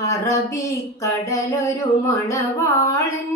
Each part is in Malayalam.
അറബിക്കടലൊരു മണവാളൻ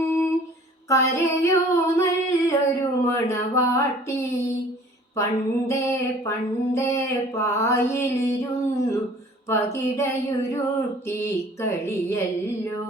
കരയോ നല്ലൊരു മണവാട്ടി. പണ്ടേ പണ്ടേ പായിലിരുന്നു പകിടയുരുട്ടി കളിയല്ലോ.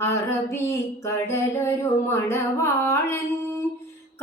അറബിക്കടലൊരു മണവാളൻ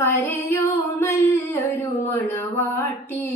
കരയോ നല്ലൊരു മണവാട്ടി.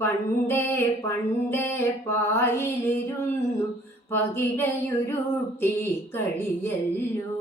പണ്ടേ പണ്ടേ പായിലിരുന്നു പകിടയുരുട്ടി കളിയല്ലോ.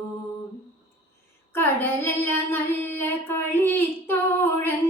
കടലല്ല നല്ല കളിത്തോഴൻ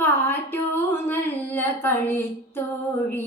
കാറ്റോ നല്ല കളിത്തോഴി.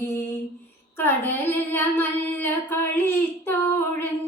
കടലല്ല നല്ല കളിത്തോഴൻ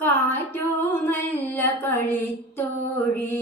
കാറ്റോ നല്ല കളിത്തോഴി.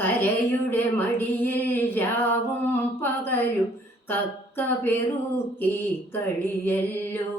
കരയുടെ മടിയിൽ രാവും പകലും കക്ക പെറുക്കി കളിയല്ലോ.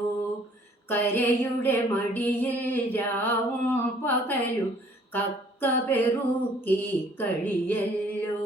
കരയുടെ മടിയിൽ രാവും പകലും കക്ക പെറുക്കി കളിയല്ലോ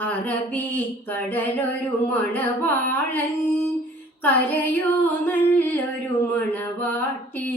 അറബിക്കടലൊരു മണവാളൻ കരയോ നല്ലൊരു മണവാട്ടി.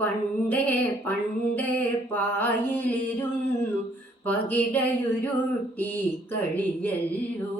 പണ്ടേ പണ്ടേ പായിലിരുന്നു പകിടയുരുട്ടി കളിയല്ലോ.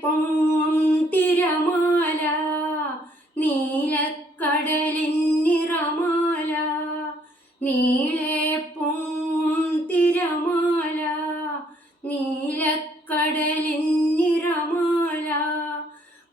പൊങ്ങും തിരമാല നീലക്കടലിൻ നിറമാല നീളെ തിരമാല നീലക്കടലിൻ നിറമാല.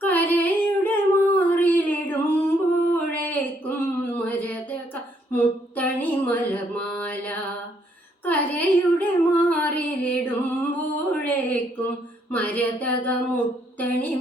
കരയുടെ മാറിലിടുമ്പോഴേക്കും മരതക മുത്തണി മലമാല കരയുടെ മാറിലിടുമ്പോഴേക്കും മരതക മുത്തണി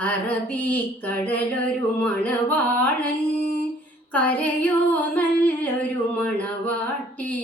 അറബി കടലൊരു മണവാളൻ കരയോ നല്ലൊരു മണവാട്ടി.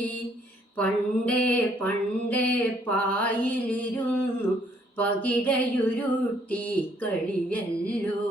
പണ്ടേ പണ്ടേ പായിലിരുന്നു പകിടയുരുട്ടി കളിയല്ലോ.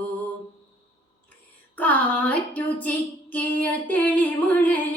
കാറ്റു ചിക്കിയ തെളിമണലിൽ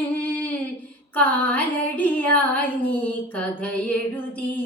കാലടിയായി നീ കഥയെഴുതി.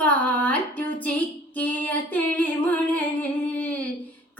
കാറ്റു ചിക്കിയ തെളിമണലിൽ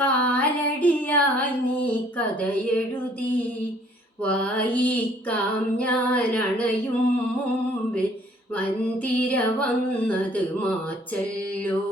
കാലടിയായി നീ കഥയെഴുതി. വായിക്കാം ഞാൻ അണയും മുമ്പ് വന്തിര വന്നത് മാച്ചല്ലോ.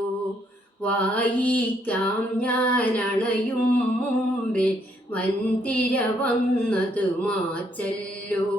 വായിക്കാം ഞാൻ അണയും മുമ്പേ വന്തിര വന്നത് മാച്ചല്ലോ.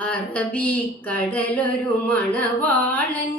അറബിക്കടലൊരു മണവാളൻ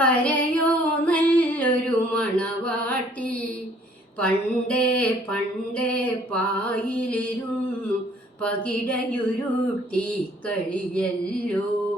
കരയോ നല്ലൊരു മണവാട്ടി. പണ്ടേ പണ്ടേ പായിലിരുന്നു പകിടയുരുട്ടി കളിയല്ലോ.